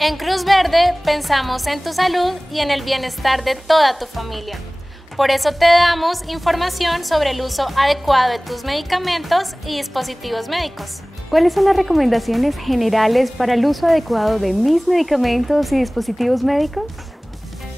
En Cruz Verde pensamos en tu salud y en el bienestar de toda tu familia. Por eso te damos información sobre el uso adecuado de tus medicamentos y dispositivos médicos. ¿Cuáles son las recomendaciones generales para el uso adecuado de mis medicamentos y dispositivos médicos?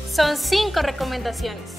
Son cinco recomendaciones.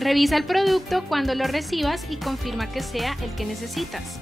Revisa el producto cuando lo recibas y confirma que sea el que necesitas.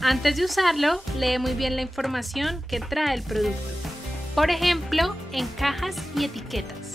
Antes de usarlo, lee muy bien la información que trae el producto. Por ejemplo, en cajas y etiquetas.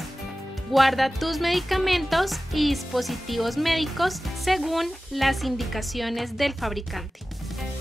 Guarda tus medicamentos y dispositivos médicos según las indicaciones del fabricante.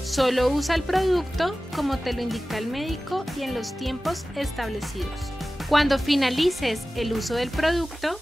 Solo usa el producto como te lo indica el médico y en los tiempos establecidos. Cuando finalices el uso del producto,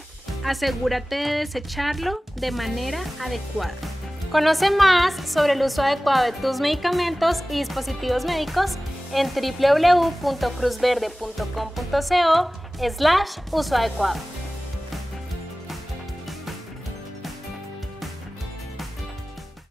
asegúrate de desecharlo de manera adecuada. Conoce más sobre el uso adecuado de tus medicamentos y dispositivos médicos en www.cruzverde.com.co slash uso adecuado.